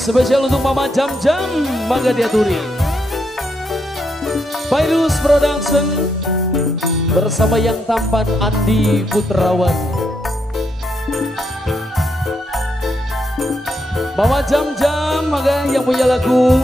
Spesial untuk Mama Jam Jam Mangga Diaturi Virus Production Bersama yang tampan Andi Putrawan. Mama Jam Jam Mangga yang punya lagu.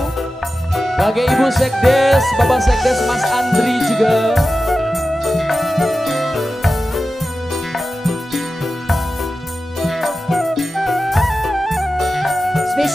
Bagi Ibu Sekdes Bapak Sekdes Mas Andri juga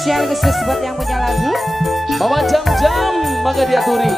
Spesial khusus buat yang punya lagu. Mama jam-jam maka diaturi.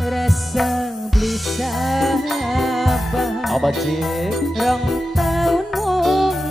Rasa sabar. Apa cik? Rong tahun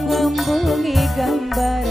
ngambungi gambar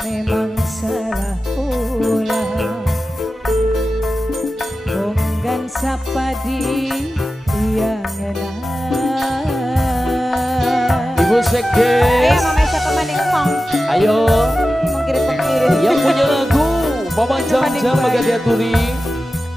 memang salah ulang. Bonggan sapadi yang enak. Ibu Ayo Sekdes. mama siapa maning ngomong. Ayo. Mengkirim pengirim. Yang punya lagu Mama jam-jam maka diaturi.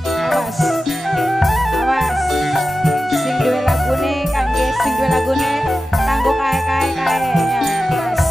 Awas. Awas. Sing duwe lagune kangge sing duwe lagune kanggo kae-kae kae. Awas.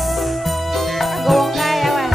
Kanggo wong kae awas.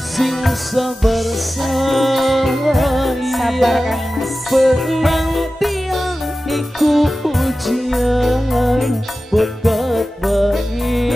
Sing sabar sayang. Sabar Kang Mas. Penantian iku ujian Bekat bagi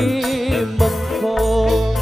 mengko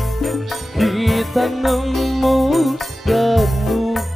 Kita nemu kenugrahan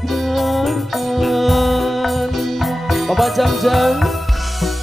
Bapak jam-jam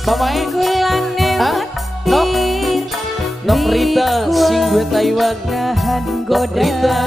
Mama E Hah? Nok? Nok Rita sing gue Taiwan Nok Rita.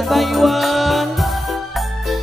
Bang. Taiwan.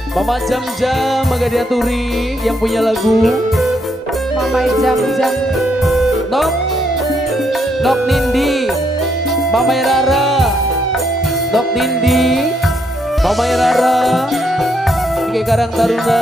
Mama Jam Jam Maga Diaturi yang punya lagu. Mama jam-jam. Nok Nok Nindi. Mama Rara Nok Nindi. Mama Rara Ike Karang Taruna.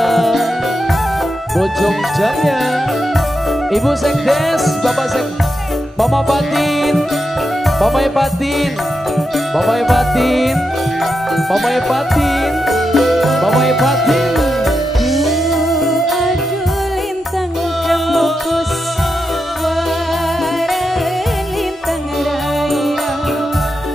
Bojong Jaya Ibu Sekdes Bapak Sek Mama Patin. Mama Epatin Mama Epatin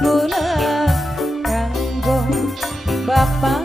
Kula Kanggo Bapak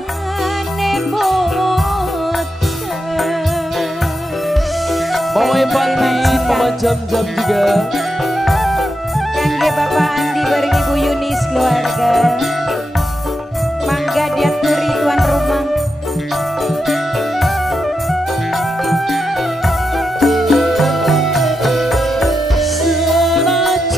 Mama Epatin Mama Jam-Jam juga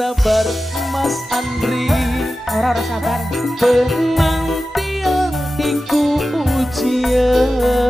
sabar Mas Andri Ora-ora sabar Penantian iku ujian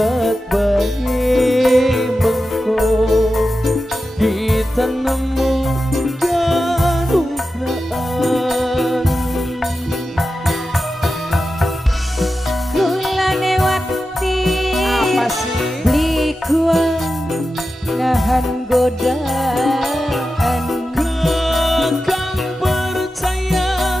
godaan Kakang percaya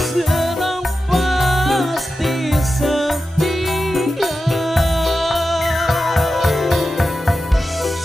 Senang pasti setia.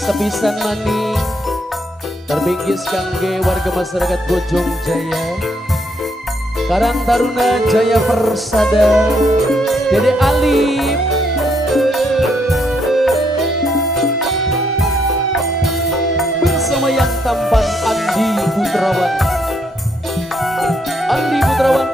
Sepisan maning Terbingkis kangge warga masyarakat Bojong Jaya. Karang Taruna Jaya Persada Dede Alif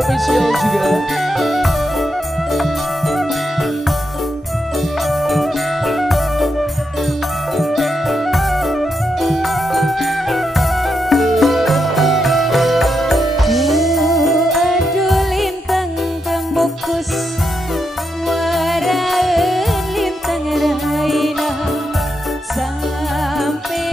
Putrawan official juga Sing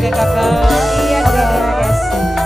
kakak. Iya deh guys.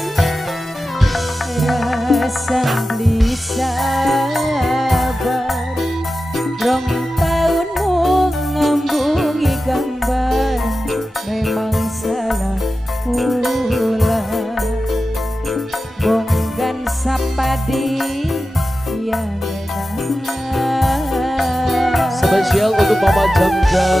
Untuk Mama Jam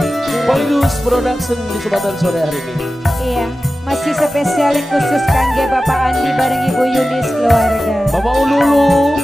Jam Virus Production di kesempatan sore hari ini. Iya, masih spesial khusus kangge Bapak Andi bareng Ibu Yunis keluarga. Mama Ululu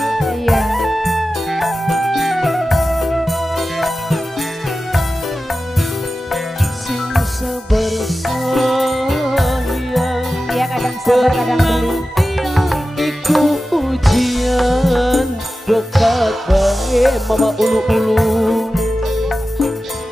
Mama Ulu-ulu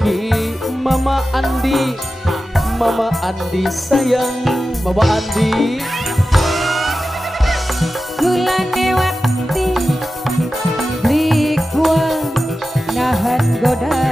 Ki Mama Andi. Mama Andi sayang Mama Andi. Gula newati beli gua nahan godaan.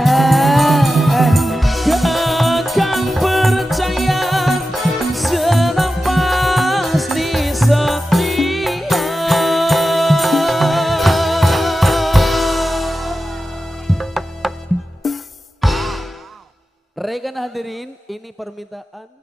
Rekan hadirin, ini permintaan